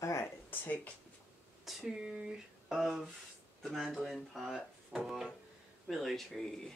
Alright, take two of the mandolin part for Willow Tree.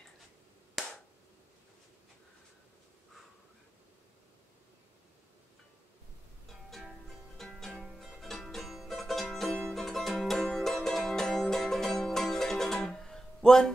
One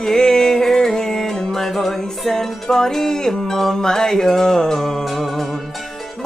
year in my voice and body am on my own.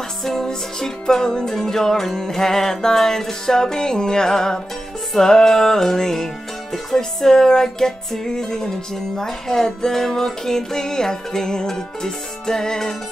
Muscles, cheekbones, and jaw and headlines are showing up slowly. The closer I get to the image in my head, the more keenly I feel the distance.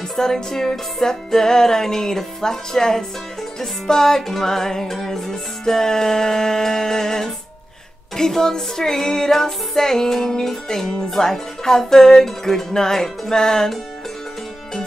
I'm starting to accept that I need a flat chest despite my resistance. People on the street are saying new things like, have a good night, man.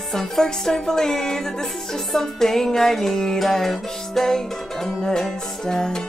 Some folks don't believe that this is just something I need. I wish they'd understand.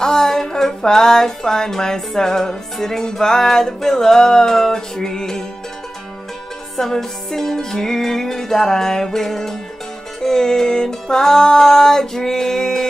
I hope I find myself sitting by the willow tree. Some have sinned you that I will in my dreams.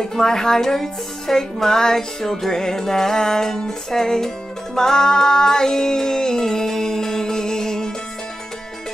Take my high notes, take my children, and take my ease.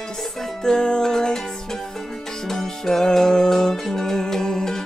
Just let the lake's reflection show me.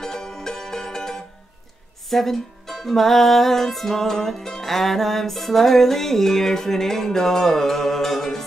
Seven months more, and I'm slowly opening doors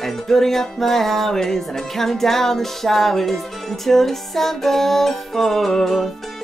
and building up my hours, and I'm counting down the showers until December 4th.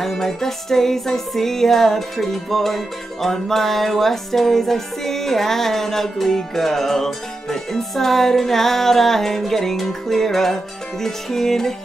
On my best days, I see a pretty boy. On my worst days, I see an ugly girl. But inside and out, I'm getting clearer. With each hint,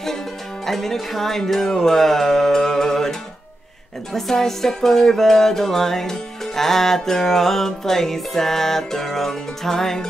I'm in a kinder world. Unless I step over the line at the wrong place at the wrong time.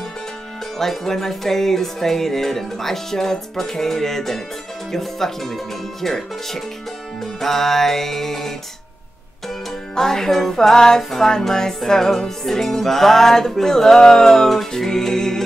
Like when my fade is faded and my shirt's brocaded, then it's you're fucking with me, you're a chick, right? I hope I find myself sitting by the willow tree.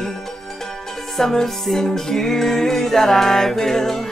Some have sinned you that I will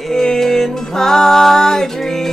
in my dreams.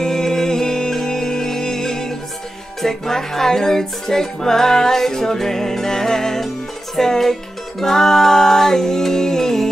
Take my high notes, take my children, and take my ease.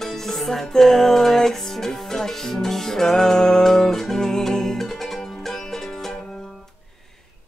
Just let the lake's reflection show me.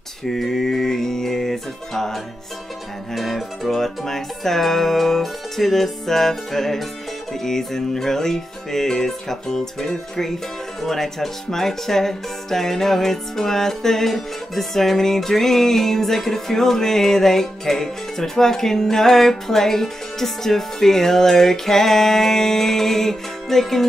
Two years have passed and I've brought myself to the surface. The ease and relief is coupled with grief. When I touch my chest, I know it's worth it. There's so many dreams I could have fueled with 8k. So much work and no play, just to feel okay. They can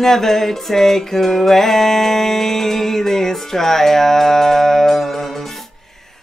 never take away this triumph.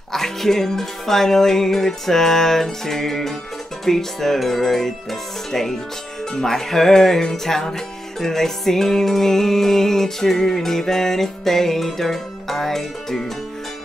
I can finally return to the beach, the road, the stage, my hometown. They see me true, and even if they don't, I do.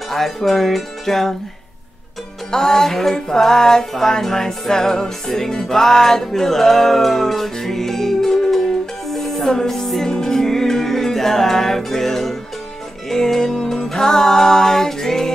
I won't drown. I hope I find myself sitting by the willow tree. Some have sinned you that I will in my dreams.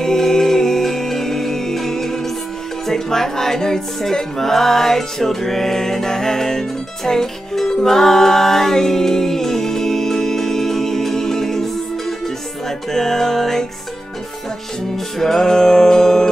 Take my high notes, take my children, and take my show